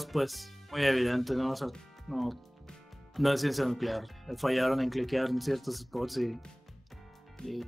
2, pues muy evidente, ¿no? O sea, no, no es ciencia nuclear. Fallaron en cliquear en ciertos spots y, y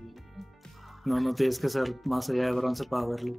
no, no tienes que ser más allá de bronce para verlo.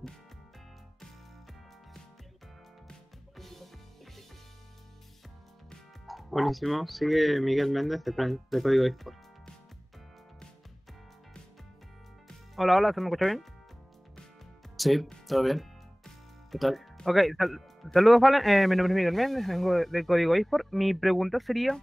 Buenísimo. Sigue Miguel Méndez de, de Código eSport. Hola, hola, ¿se me escucha bien? Sí, todo bien. ¿Qué tal? Ok, saludos, Valen. Eh, mi nombre es Miguel Méndez, vengo de, Código eSport. Mi pregunta sería,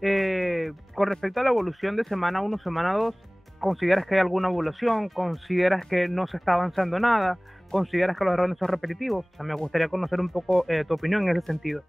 eh, con respecto a la evolución de semana 1, semana 2, ¿consideras que hay alguna evolución? ¿Consideras que no se está avanzando nada? ¿Consideras que los errores son repetitivos? O sea, me gustaría conocer un poco eh, tu opinión en ese sentido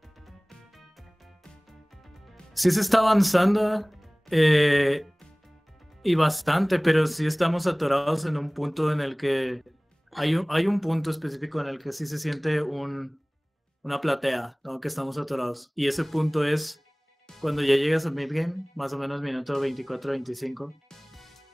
sí se está avanzando y bastante, pero sí estamos atorados en un punto en el que hay un, hay un punto específico en el que sí se siente un, una platea, ¿no? que estamos atorados. Y ese punto es cuando ya llegas al midgame, más o menos minuto 24-25,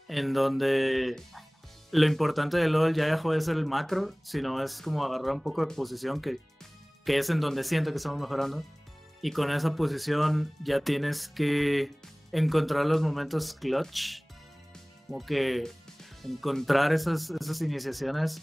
en donde lo importante de LOL ya dejó de el macro, sino es como agarrar un poco de posición, que, que es en donde siento que estamos mejorando y con esa posición ya tienes que encontrar los momentos clutch, como que encontrar esas, esas iniciaciones,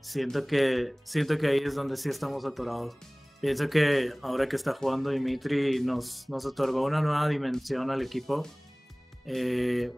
siento que, siento que ahí es donde sí estamos atorados. Pienso que ahora que está jugando Dimitri nos, nos otorgó una nueva dimensión al equipo eh,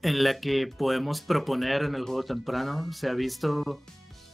en la que podemos proponer en el juego temprano. Se ha visto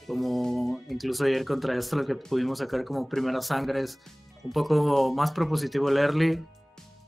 como incluso ayer contra esto lo que pudimos sacar como primeras sangres un poco más propositivo el early,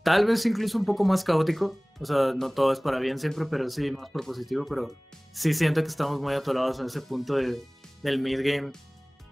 tal vez incluso un poco más caótico, o sea, no todo es para bien siempre, pero sí más propositivo, pero sí siento que estamos muy atorados en ese punto de, del mid game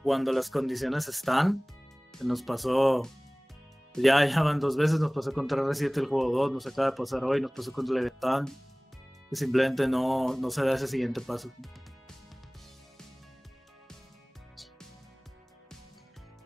cuando las condiciones están. Nos pasó, ya, ya van dos veces, nos pasó contra R7 el juego 2, nos acaba de pasar hoy, nos pasó contra Leviatán, que simplemente no, no se da ese siguiente paso.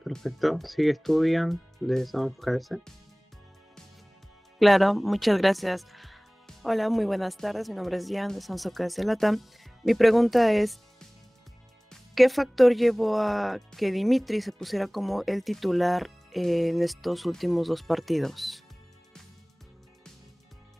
Perfecto. Sigue Estudian de KS. Claro, muchas gracias. Hola, muy buenas tardes. Mi nombre es Jan de KS Latam. Mi pregunta es, ¿qué factor llevó a que Dimitri se pusiera como el titular en estos últimos dos partidos?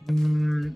Mm,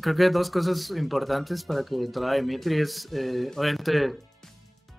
creo que dos cosas importantes para que entrara Dimitri es, eh, obviamente,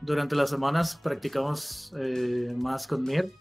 durante las semanas practicamos eh, más con Mir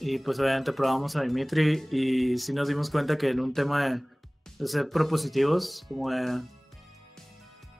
y pues obviamente probamos a Dimitri y sí nos dimos cuenta que en un tema de, ser propositivos, como de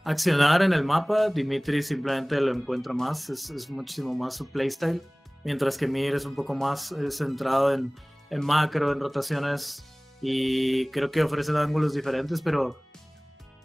accionar en el mapa, Dimitri simplemente lo encuentra más, es, muchísimo más su playstyle, mientras que Mir es un poco más eh, centrado en, en macro, en rotaciones y creo que ofrece ángulos diferentes, pero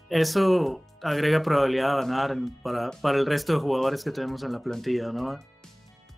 eso agrega probabilidad de ganar para, para, el resto de jugadores que tenemos en la plantilla, ¿no?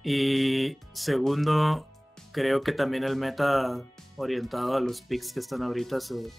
Y segundo, creo que también el meta orientado a los picks que están ahorita se,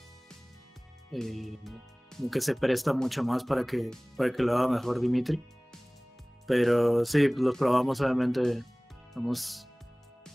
eh, que se presta mucho más para que, para que lo haga mejor Dimitri. Pero sí, los probamos obviamente. Vamos,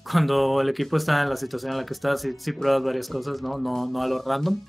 cuando el equipo está en la situación en la que está, sí, sí pruebas varias cosas, ¿no? No, no a lo random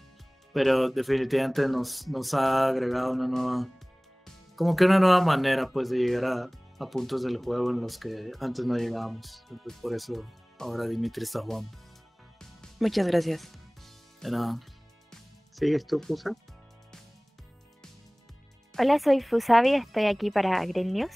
pero definitivamente nos, nos ha agregado una nueva, como que una nueva manera pues de llegar a, a puntos del juego en los que antes no llegábamos. Entonces por eso ahora Dimitri está jugando. Muchas gracias. De nada. ¿Sigues tú, Fusa? Hola, soy Fusavi, estoy aquí para Green News.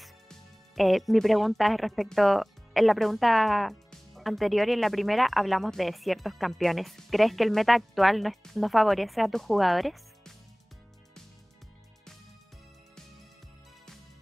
Eh, mi pregunta es respecto, en la pregunta anterior y en la primera hablamos de ciertos campeones. ¿Crees que el meta actual no, favorece a tus jugadores?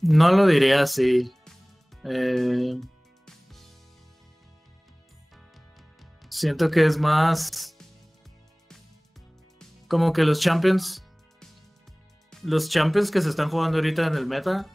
No lo diría así. Eh, siento que es más como que los champions, los champions que se están jugando ahorita en el meta,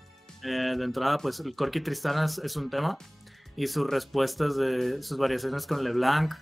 eh, de entrada, pues el Corki Tristana es un tema y sus respuestas de sus variaciones con LeBlanc,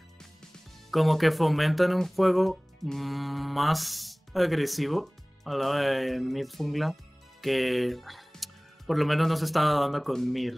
como que fomentan un juego más agresivo a la de Mid Fungla que por lo menos no se estaba dando con Mir.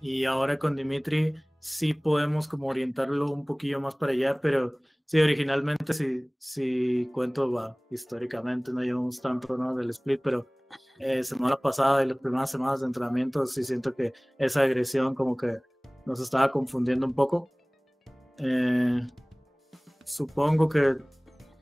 Y ahora con Dimitri sí podemos como orientarlo un poquillo más para allá, pero sí, originalmente si, si cuento históricamente no llevamos tanto ¿no? del split, pero eh, semana pasada y las primeras semanas de entrenamiento, sí siento que esa agresión como que nos estaba confundiendo un poco. Eh, supongo que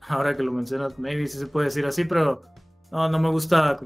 ahora que lo mencionas, maybe sí se puede decir así, pero no, no me gusta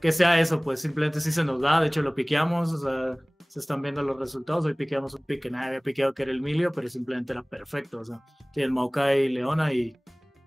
que sea eso, pues simplemente sí se nos da, de hecho lo piqueamos, o sea, se están viendo los resultados, hoy piqueamos un pique, nadie había piqueado que era el Milio, pero simplemente era perfecto, o sea, tiene el Maokai y Leona y,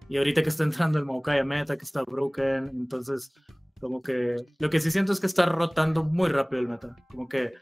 y ahorita que está entrando el Maokai a meta, que está broken, entonces como que lo que sí siento es que está rotando muy rápido el meta, como que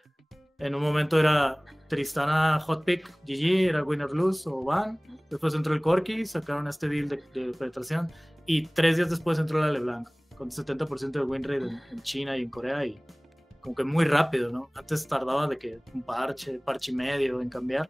en un momento era Tristana Hot Pick, GG, era Winner Lose o Van. Después entró el Corki, sacaron este deal de, penetración. Y tres días después entró la LeBlanc, con 70% de win rate en, China y en Corea. Y como que muy rápido, ¿no? Antes tardaba de que un parche, parche y medio en cambiar.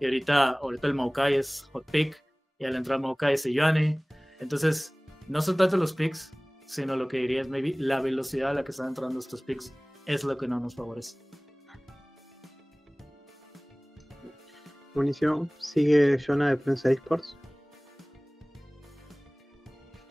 Y ahorita, ahorita el Maokai es Hot Pick. Y al entrar Maokai es Yuani. Entonces, no son tanto los picks, sino lo que diría es maybe la velocidad a la que están entrando estos picks es lo que no nos favorece. Munición, sigue Jonah de Prensa Esports.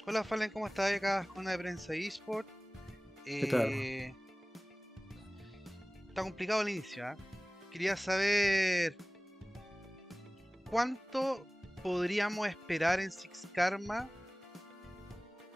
Hola Fallen, ¿cómo estás? Acá Jonah de Prensa Esports. Eh, está complicado el inicio, ¿eh? Quería saber cuánto podríamos esperar en Six Karma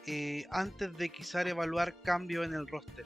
eh, antes de quizás evaluar cambio en el roster.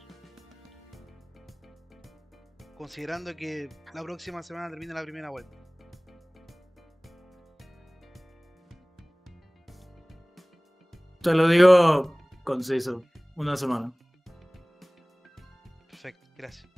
Considerando que la próxima semana termina la primera vuelta. Te lo digo conciso, una semana. Perfecto, gracias.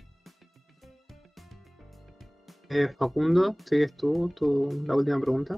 Eh, Facundo, ¿sigues tú tu, la última pregunta?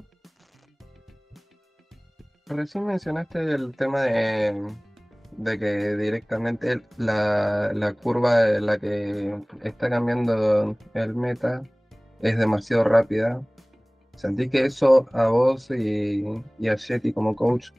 Recién mencionaste el tema de, de que directamente la, la curva en la que está cambiando el meta es demasiado rápida. Sentí que eso a vos y, y a Yeti como coach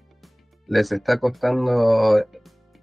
les está costando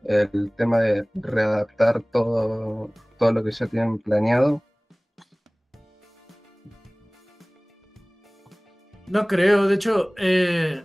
el tema de readaptar todo, todo lo que ya tienen planeado? No creo, de hecho, eh,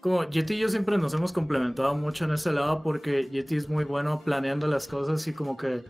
como Yeti y yo siempre nos hemos complementado mucho en ese lado porque Yeti es muy bueno planeando las cosas y como que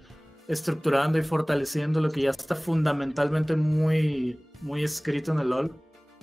estructurando y fortaleciendo lo que ya está fundamentalmente muy, muy escrito en el LOL,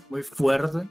muy fuerte.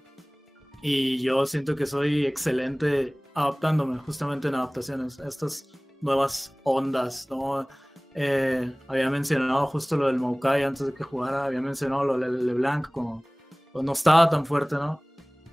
Y yo siento que soy excelente adaptándome justamente en adaptaciones a estas nuevas ondas, ¿no? Eh, había mencionado justo lo del Maokai antes de que jugara, había mencionado lo del LeBlanc, como pues, no estaba tan fuerte, ¿no?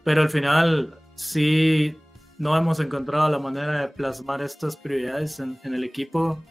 Pero al final sí no hemos encontrado la manera de plasmar estas prioridades en, el equipo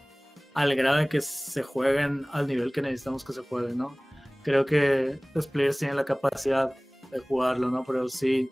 al grado de que se jueguen al nivel que necesitamos que se jueguen, ¿no? Creo que los players tienen la capacidad de jugarlo, ¿no? Pero sí,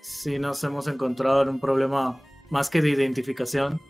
sí nos hemos encontrado en un problema más que de identificación,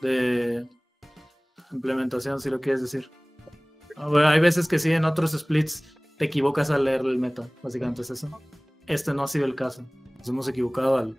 de implementación, si lo quieres decir. Ah, hay veces que sí, en otros splits te equivocas al leer el meta, básicamente es eso. Este no ha sido el caso. Nos hemos equivocado al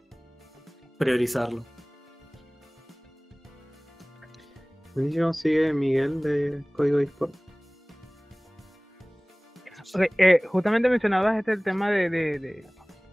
priorizarlo. Buenísimo, sigue Miguel de Código Discord. Eh, justamente mencionabas este el tema de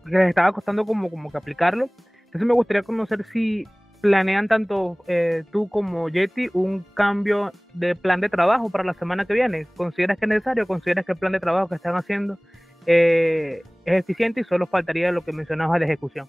que les estaba costando como, como que aplicarlo. Entonces me gustaría conocer si planean tanto eh, tú como Yeti un cambio de plan de trabajo para la semana que viene. ¿Consideras que es necesario? ¿Consideras que el plan de trabajo que están haciendo eh, es eficiente y solo faltaría lo que mencionabas de ejecución?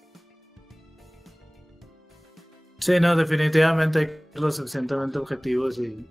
Sí, no, definitivamente lo suficientemente objetivos y,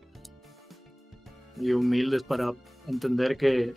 y humildes para entender que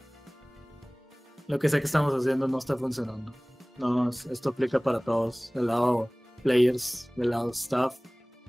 lo que sé que estamos haciendo no está funcionando. No, esto aplica para todos, del lado players, del lado staff,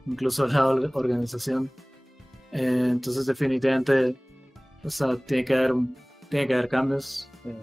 incluso del lado organización. Eh, entonces definitivamente, o sea, tiene que haber, tiene que haber cambios, eh,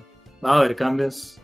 va a haber cambios,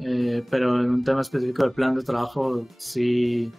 eh, pero en un tema específico del plan de trabajo, sí,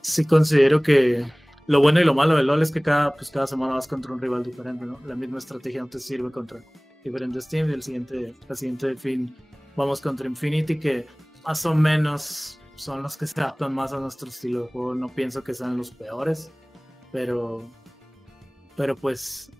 sí considero que lo bueno y lo malo del LOL es que cada, pues cada semana vas contra un rival diferente, ¿no? La misma estrategia no te sirve contra diferentes teams y el siguiente, el siguiente fin vamos contra Infinity, que más o menos son los que se adaptan más a nuestro estilo de juego. No pienso que sean los peores, pero, pero pues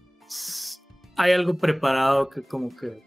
hay algo preparado que como que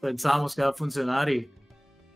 pensábamos que va a funcionar y,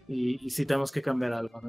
y, sí tenemos que cambiar algo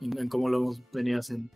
en, cómo lo hemos venido haciendo.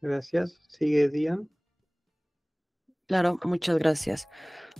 Gracias. Sigue Dian. Claro, muchas gracias.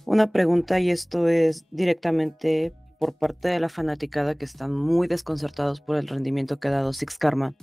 Una pregunta, y esto es directamente por parte de la fanaticada que están muy desconcertados por el rendimiento que ha dado Six Karma.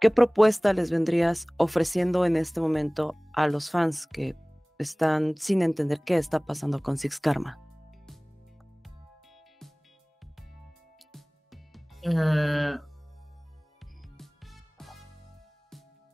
¿Qué propuesta les vendrías ofreciendo en este momento a los fans que están sin entender qué está pasando con Six Karma? Eh,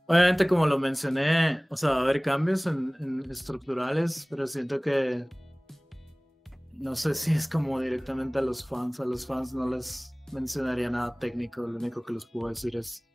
obviamente, como lo mencioné, o sea, va a haber cambios estructurales, pero siento que no sé si es como directamente a los fans. A los fans no les mencionaría nada técnico. Lo único que les puedo decir es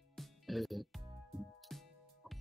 eh,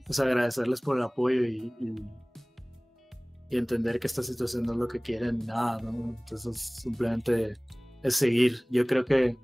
pues agradecerles por el apoyo y, y, entender que esta situación no es lo que quieren, nada, ¿no? Entonces simplemente es seguir. Yo creo que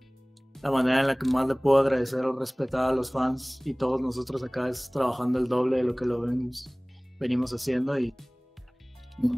la manera en la que más le puedo agradecer o respetar a los fans y todos nosotros acá es trabajando el doble de lo que lo venimos, venimos haciendo y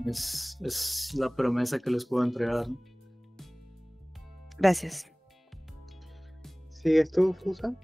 es, es la promesa que les puedo entregar. Gracias. ¿Sigues tú, Fusa?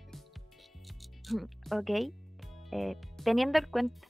Ok. Eh, teniendo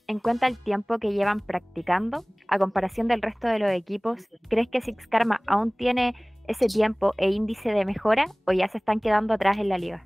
en cuenta el tiempo que llevan practicando, a comparación del resto de los equipos, ¿crees que Six Karma aún tiene ese tiempo e índice de mejora o ya se están quedando atrás en la liga?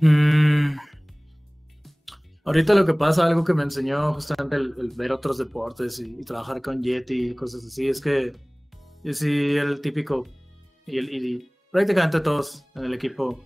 Mm. Ahorita lo que pasa, algo que me enseñó justamente el, ver otros deportes y, trabajar con Yeti y cosas así, es que yo sí el típico y, el, y prácticamente todos en el equipo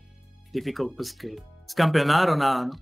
típico, pues que es campeonar o nada, ¿no?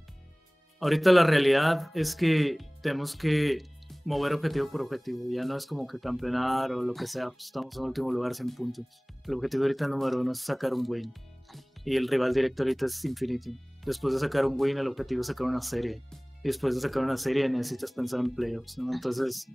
Ahorita la realidad es que tenemos que mover objetivo por objetivo. Ya no es como que campeonar o lo que sea. Pues estamos en último lugar sin puntos. El objetivo ahorita número uno es sacar un win. Y el rival directo ahorita es Infinity. Después de sacar un win, el objetivo es sacar una serie. Y después de sacar una serie necesitas pensar en playoffs. ¿no? Entonces,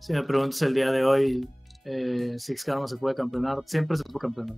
si me preguntas el día de hoy, eh, Six Karma se puede campeonar, siempre se puede campeonar.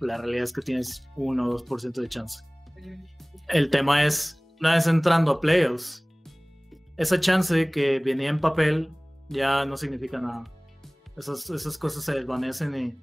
La realidad es que tienes 1 o 2% de chance. El tema es, una vez entrando a playoffs, esa chance que venía en papel ya no significa nada. Esas, esas cosas se desvanecen y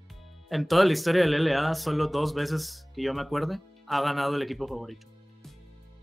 en toda la historia del LA, solo dos veces que yo me acuerde, ha ganado el equipo favorito.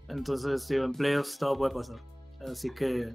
Entonces, digo, en playoffs todo puede pasar. Así que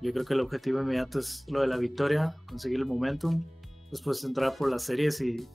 yo creo que el objetivo inmediato es lo de la victoria, conseguir el momentum, después entrar por las series y,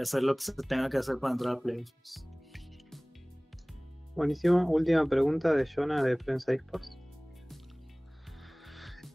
hacer lo que se tenga que hacer para entrar a playoffs. Buenísimo. Última pregunta de Jonah de Prensa Esports.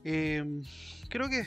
Em, creo que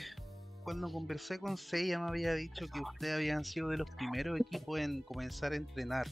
cuando conversé con Seiya me había dicho que ustedes habían sido de los primeros equipos en comenzar a entrenar,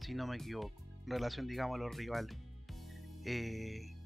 si no me equivoco, relación, digamos, a los rivales. Eh,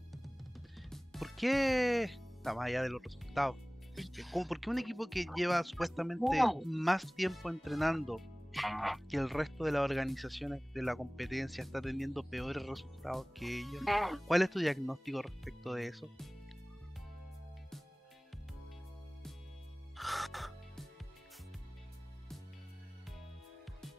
¿Por qué, está más allá de los resultados, como porque un equipo que lleva supuestamente más tiempo entrenando que el resto de las organizaciones de la competencia está teniendo peores resultados que ellos? ¿Cuál es tu diagnóstico respecto de eso?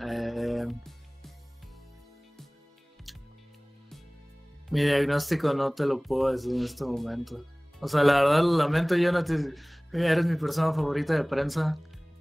Eh, mi diagnóstico no te lo puedo decir en este momento. O sea, la verdad, lo lamento, Jonathan. Eres mi persona favorita de prensa.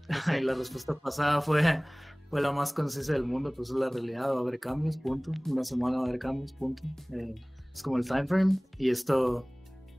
y la respuesta pasada fue, fue la más concisa del mundo. Pues es la realidad. Va a haber cambios, punto. Una semana va a haber cambios, punto. Eh, es como el time frame. Y esto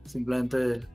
simplemente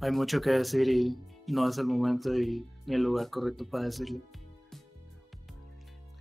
hay mucho que decir y no es el momento y ni el lugar correcto para decirlo.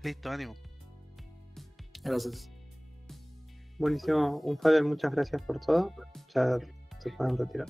Listo, ánimo. Gracias. Buenísimo, un Fader, muchas gracias por todo. Ya se pueden retirar.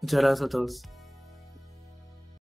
Muchas gracias a todos.